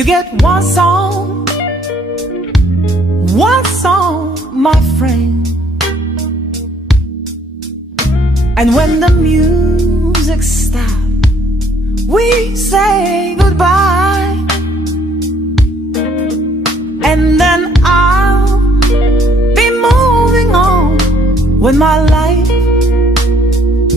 You get one song,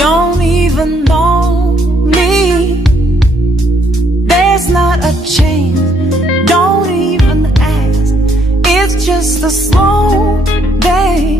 don't even know me. There's not a chance, don't even ask. It's just a slow day.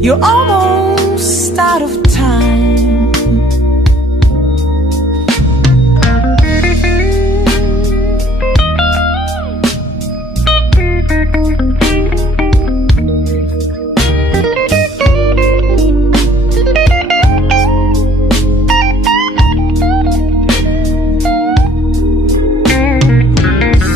You're almost out of time.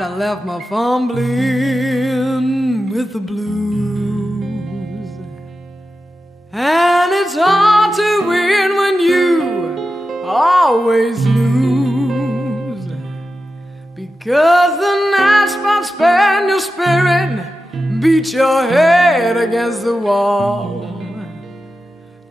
I left my fumbling with the blues. And it's hard to win when you always lose. Because the night spent spend your spirit, beat your head against the wall.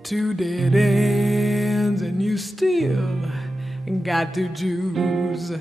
Two dead ends, and you still got to choose.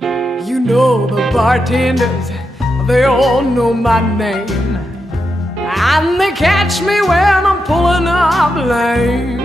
You know the bartenders, they all know my name. And they catch me when I'm pulling up lame.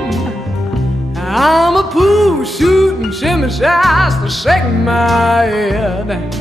I'm a pool shooting shimmy shots to shake my head.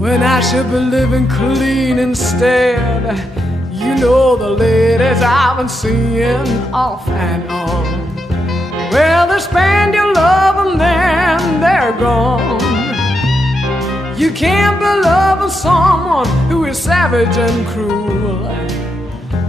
When I should be living clean instead. You know the ladies I've been seeing off and on. Well, they spend your love and then they're gone. You can't be loving someone who is savage and cruel.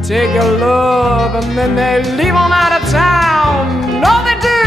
Take your love and then they leave on out of town. No, they do.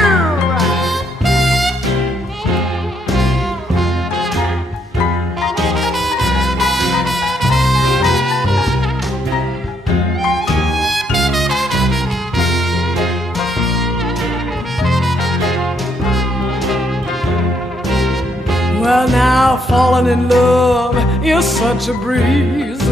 Well, now falling in love is such a breeze.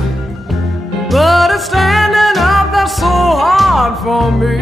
But it's standing up that's so hard for me.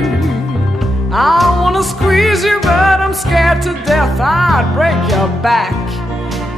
I wanna squeeze you, but I'm scared to death. I'd break your back.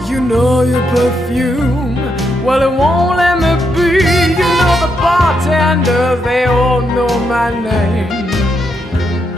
You know your perfume, well, it won't let me be. You know the bartenders, they all know my name.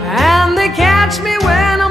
And they catch me when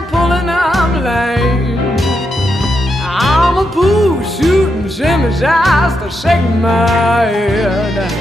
shooting shimmy just to shake my head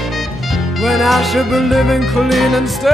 when I should be living clean instead.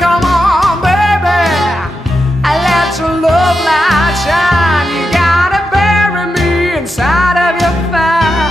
Come on, baby, I let your love light shine. You gotta bury me inside of your thigh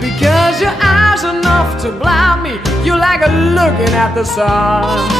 because your eyes enough to blind me. You like a looking at the sun.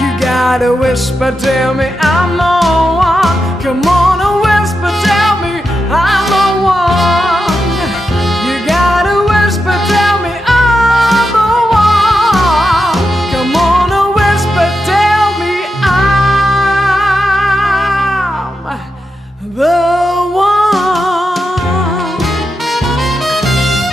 You gotta whisper, tell me I'm the one. Come on,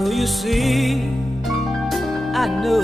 So you see. I know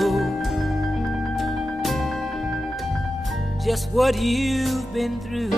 just what you've been through,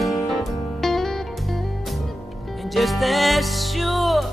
and just as sure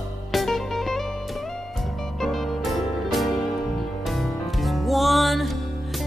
as one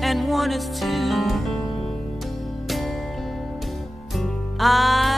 and one is two, I'll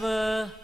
不。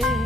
llegué.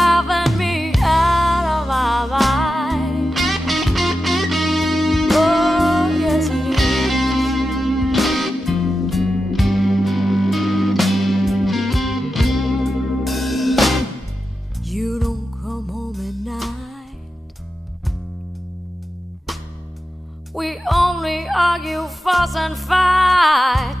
We only argue, fuss, and fight.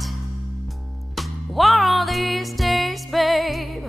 One of these days, babe,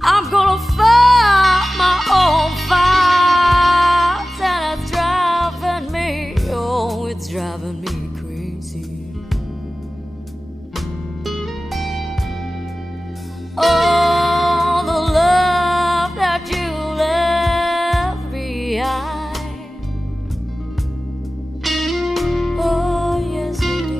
I'm gonna fight my own fight.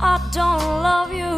I don't love you.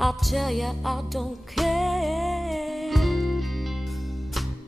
I tell you I don't care.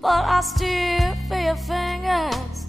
But I still feel your fingers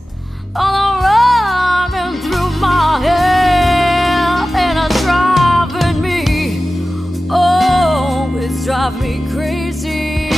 all around through my head, And it's driving me, oh, it's driving me crazy.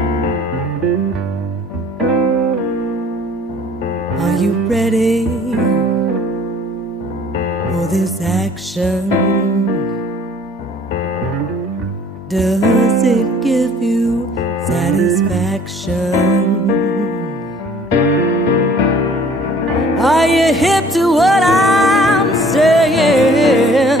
Are you hip to what I'm saying?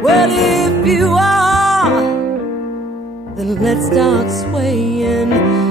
Well, if you are, then let's start swaying.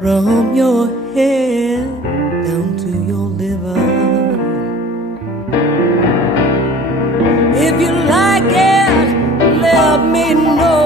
from your head down to your liver. If you like it, let me know.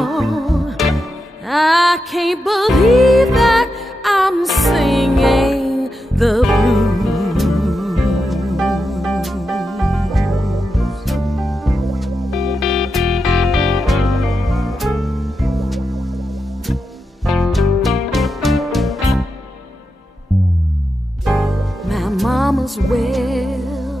All's well.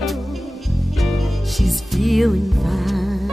She's feeling fine.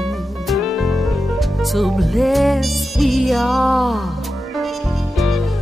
So blessed we are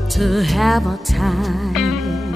to have a time.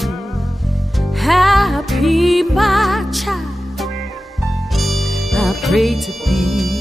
Happy, my child. I pray to be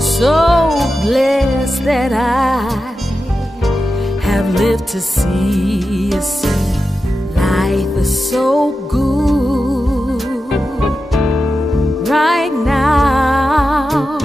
so blessed that I have lived to see see life is so good right now.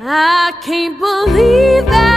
I can't believe that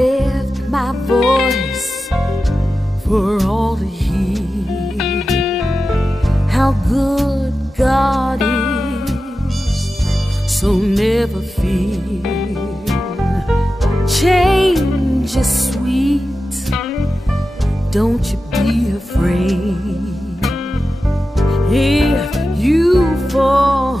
you fall,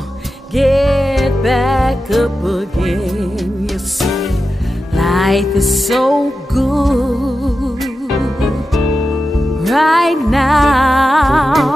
get back up again. You see, life is so good right now.